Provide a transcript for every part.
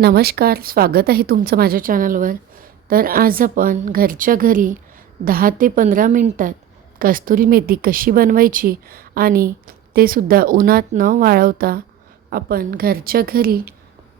नमस्कार स्वागत आहे तुमचं माझ्या चॅनलवर. तर आज आपण घरच्या घरी दहा ते पंधरा मिनटात कस्तुरी मेथी कशी बनवायची आणि ते सुद्धा उन्हात न वाळवता आपण घरच्या घरी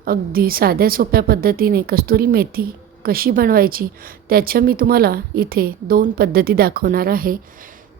अगदी साध्या सोप्या पद्धतीने कस्तुरी मेथी कशी बनवायची त्याच्या मी तुम्हाला इथे दोन पद्धती दाखवणार आहे.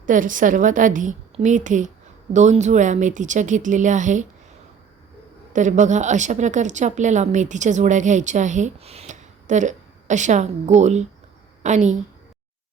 तर सर्वात आधी मी इथे दोन जुळ्या मेथीच्या घेतलेल्या आहे. तर बघा अशा प्रकारच्या आपल्याला मेथीच्या जोड्या घ्यायच्या आहे. तर अशा गोल आणि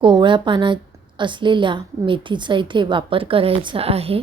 कोवळ्या पानात असलेल्या मेथीचा इथे वापर करायचा आहे.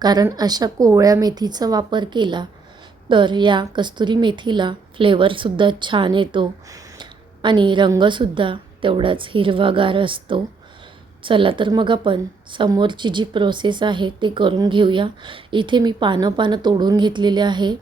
कारण अशा कोवळ्या मेथीचा वापर केला तर या कस्तुरी मेथीला फ्लेवरसुद्धा छान येतो आणि रंगसुद्धा तेवढाच हिरवागार असतो. चला तर मग आपण समोरची जी प्रोसेस आहे ते करून घेऊया. इथे मी पानं पानं तोडून घेतलेले आहे.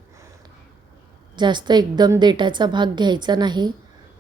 जास्त एकदम देटाचा भाग घ्यायचा नाही.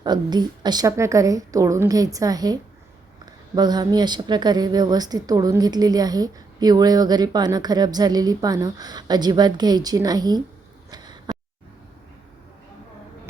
अगदी अशा प्रकारे तोडून घ्यायचं आहे. बघा मी अशा प्रकारे व्यवस्थित तोडून घेतलेली आहे. पिवळे वगैरे पानं खराब झालेली पानं अजिबात घ्यायची नाही.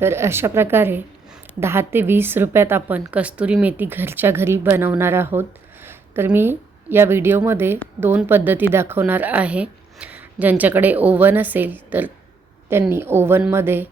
तर अशा प्रकारे दहा ते वीस रुपयात आपण कस्तुरी मेथी घरच्या घरी बनवणार आहोत. तर मी या व्हिडिओमध्ये दोन पद्धती दाखवणार आहे. ज्यांच्याकडे ओव्हन असेल तर त्यांनी ओव्हनमध्ये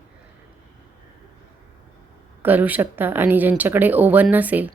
करू शकता आणि ज्यांच्याकडे ओव्हन नसेल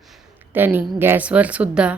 त्यांनी गॅसवरसुद्धा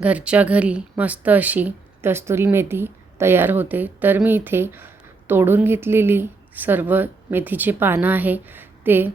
घरच्या घरी मस्त अशी कस्तुरी मेथी तयार होते. तर मी इथे तोडून घेतलेली सर्व मेथीची पानं आहे. ते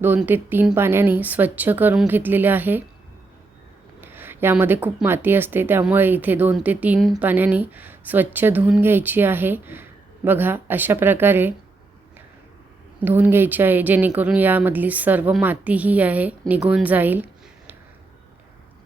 दोन ते तीन पाण्याने स्वच्छ करून घेतलेले आहे. यामध्ये खूप माती असते. त्यामुळे इथे दोन ते तीन पाण्याने स्वच्छ धुवून घ्यायची आहे. बघा अशा प्रकारे धुवून घ्यायची आहे. जेणेकरून यामधली सर्व माती ही आहे निघून जाईल.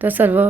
तर सर्व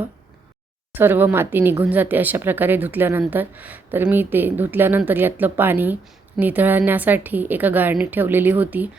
सर्व माती निघून जाते अशा प्रकारे धुतल्यानंतर. तर मी ते धुतल्यानंतर यातलं पाणी नितळण्यासाठी एका गाळणीत ठेवलेली होती.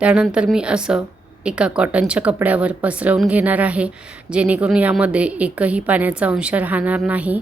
त्यानंतर मी असं एका कॉटनच्या कपड्यावर पसरवून घेणार आहे. जेणेकरून यामध्ये एकही पाण्याचा अंश राहणार नाही.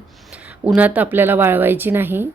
उन्हात आपल्याला वाळवायची नाही.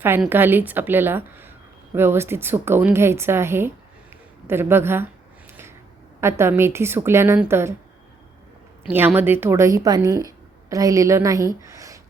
फॅनखालीच आपल्याला व्यवस्थित सुकवून घ्यायचं आहे. तर बघा आता मेथी सुकल्यानंतर यामध्ये थोडंही पाणी राहिलेलं नाही.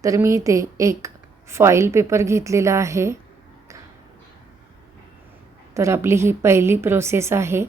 तर मी इथे एक फॉईल पेपर घेतलेला आहे. तर आपली ही पहिली प्रोसेस आहे.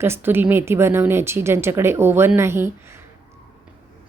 कस्तुरी मेथी बनवण्याची ज्यांच्याकडे ओव्हन नाही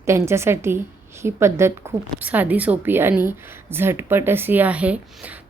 त्यांच्यासाठी ही पद्धत खूप साधी सोपी आणि झटपट अशी आहे.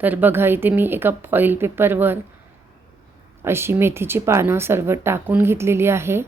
तर बघा इथे मी एका फॉईल पेपरवर अशी मेथीची पानं सर्व टाकून घेतलेली आहे.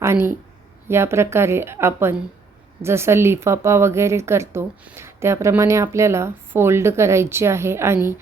आणि या प्रकारे आपण जसा लिफाफा वगैरे करतो त्याप्रमाणे आपल्याला फोल्ड करायची आहे आणि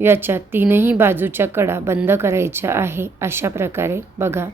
याच्या तीनही बाजूच्या कडा बंद करायच्या आहे अशा प्रकारे बघा.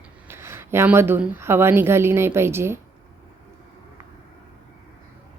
यामधून हवा निघाली नाही पाहिजे.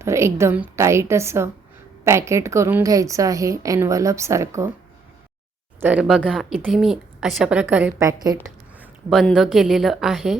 तर एकदम टाईट असं पॅकेट करून घ्यायचं आहे एनवलपसारखं तर बघा इथे मी अशा प्रकारे पॅकेट बंद केलेलं आहे.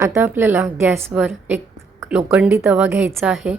आता आपल्याला गॅसवर एक लोखंडी तवा घ्यायचा आहे.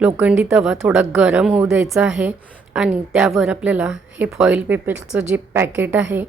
लोखंडी तवा थोडा गरम होऊ द्यायचा आहे. आणि त्यावर आपल्याला हे फॉईल पेपरचं जे पॅकेट आहे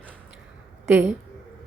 ते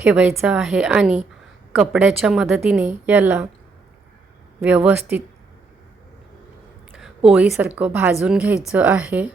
ठेवायचं आहे आणि कपड्याच्या मदतीने याला व्यवस्थित पोळीसारखं भाजून घ्यायचं आहे.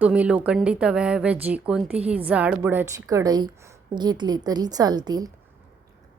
तुम्ही लोखंडी तव्याऐवजी कोणतीही जाड बुडाची कढई घेतली तरी चालतील.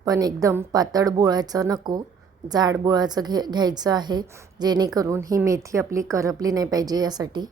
पण एकदम पातळ बोळाचं नको. जाड बोळाचं घे घ्यायचं आहे जेणेकरून ही मेथी आपली करपली नाही पाहिजे यासाठी.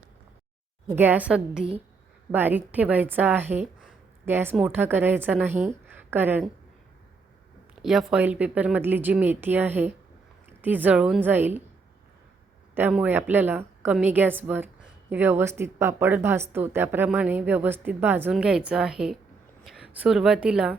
गॅस अगदी बारीक ठेवायचा आहे. गॅस मोठा करायचा नाही कारण या फॉईल पेपरमधली जी मेथी आहे ती जळून जाईल. त्यामुळे आपल्याला कमी गॅसवर व्यवस्थित पापड भाजतो त्याप्रमाणे व्यवस्थित भाजून घ्यायचं आहे. सुरुवातीला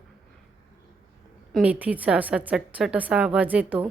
मेथीचा असा चटचट असा आवाज येतो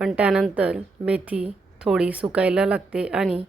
पण त्यानंतर मेथी थोडी सुकायला लागते आणि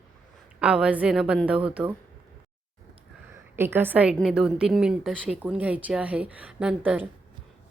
आवाज येणं बंद होतो. एका साईडने दोन तीन मिनटं शेकून घ्यायची आहे. नंतर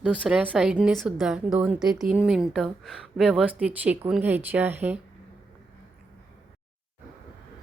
दुसऱ्या साईडने सुद्धा दोन ते तीन मिनटं व्यवस्थित शेकून घ्यायची आहे.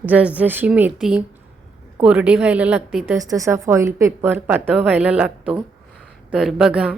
जसजशी मेथी कोरडी व्हायला लागते तसतसा फॉईल पेपर पातळ व्हायला लागतो. तर बघा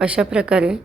अशा प्रकारे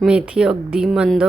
मेथी अगदी मंद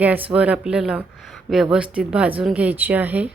गॅसवर आपल्याला व्यवस्थित भाजून घ्यायची आहे.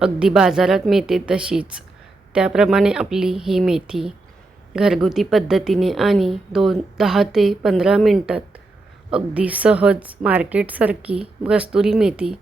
अगदी बाजारात मिळते तशीच. त्याप्रमाणे आपली ही मेथी घरगुती पद्धतीने आणि दोन दहा ते पंधरा मिनटात अगदी सहज मार्केटसारखी कस्तुरी मेथी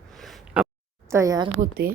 आप तयार होते.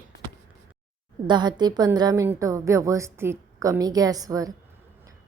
दहा ते पंधरा मिनटं व्यवस्थित कमी गॅसवर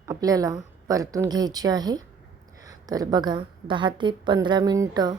आपल्याला परतून घ्यायची आहे. तर बघा दहा ते पंधरा मिनटं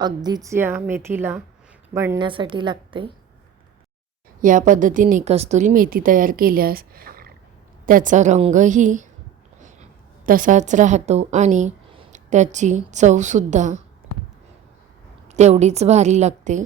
अगदीच या मेथीला बनण्यासाठी लागते. या पद्धतीने कस्तुरी मेथी तयार केल्यास त्याचा रंगही तसाच राहतो आणि त्याची चवसुद्धा तेवढीच भारी लागते.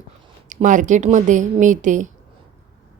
मार्केटमध्ये मिळते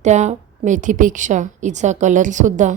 त्या मेथीपेक्षा हिचा कलरसुद्धा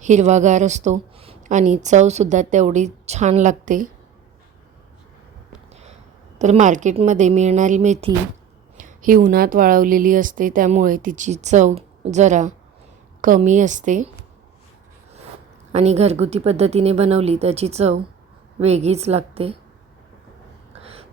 हिरवागार असतो. आणि चवसुद्धा तेवढी छान लागते. तर मार्केटमध्ये मिळणारी मेथी ही उन्हात वाळवलेली असते त्यामुळे तिची चव जरा कमी असते. आणि घरगुती पद्धतीने बनवली त्याची चव वेगळीच लागते.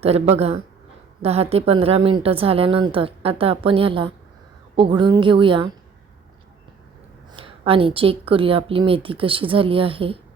तर बघा दहा ते पंधरा मिनटं झाल्यानंतर आता आपण याला उघडून घेऊया. आणि चेक करूया आपली मेथी कशी झाली आहे.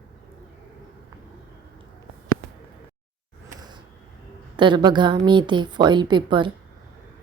तर बघा मी इथे फॉईल पेपर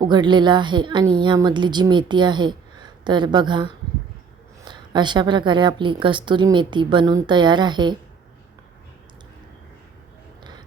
उघडलेला आहे आणि यामधली जी मेथी आहे तर बघा. अशा प्रकारे आपली कस्तुरी मेथी बनून तयार आहे.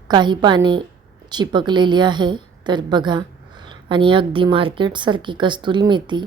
काही पाने चिपकलेली आहे तर बघा. आणि अगदी मार्केटसारखी कस्तुरी मेथी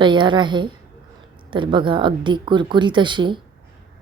तयार आहे. तर बघा अगदी कुरकुरीत अशी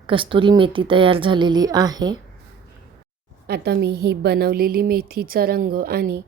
कस्तुरी मेथी तयार झालेली आहे. आता मी ही बनवलेली मेथीचा रंग आणि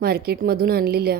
मार्केटमधून आणलेल्या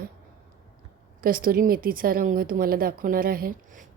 कस्तुरी मेथीचा रंग तुम्हाला दाखवणार आहे.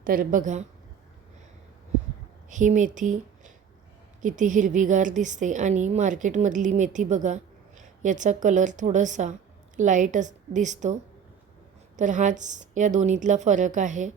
तर बघा ही मेथी किती हिरवीगार दिसते आणि मार्केटमधली मेथी बघा याचा कलर थोडासा लाइट अस दिसतो. तर हाच या दोन्हीतला फरक आहे.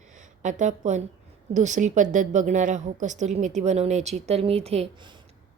आता आपण दुसरी पद्धत बघणार आहोत कस्तुरी मेथी बनवण्याची. तर मी इथे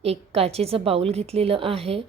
एक काचेचं बाऊल घेतलेलं आहे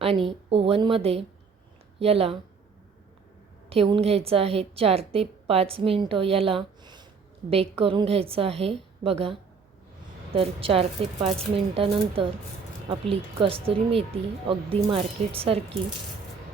आणि ओव्हनमध्ये याला ठेवून घ्यायचं आहे. चार ते पाच मिनटं याला बेक करून घ्यायचं आहे. बघा. तर चार ते पाच मिनटानंतर आपली कस्तुरी मेथी अगदी मार्केटसारखी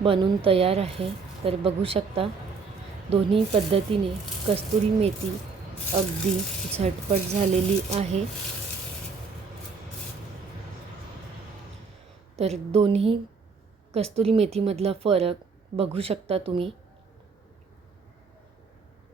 बनून तयार आहे. तर बघू शकता दोन्ही पद्धतीने कस्तुरी मेथी अगदी झटपट झालेली आहे. तर दोन्ही कस्तुरी मेथीमधला फरक बघू शकता तुम्ही.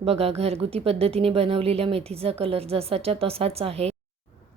बघा घरगुती पद्धतीने बनवलेल्या मेथीचा कलर जसाच्या तसाच आहे.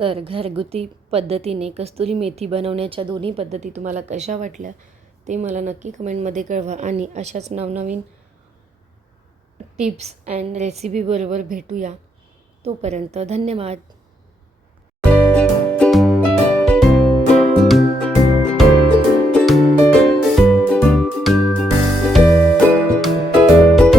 तर घरगुती पद्धतीने कस्तुरी मेथी बनवण्याच्या दोन्ही पद्धती तुम्हाला कशा वाटल्या ते मला नक्की कमेंटमध्ये कळवा आणि अशाच नवनवीन टिप्स अँड रेसिपीबरोबर भेटूया. तोपर्यंत धन्यवाद.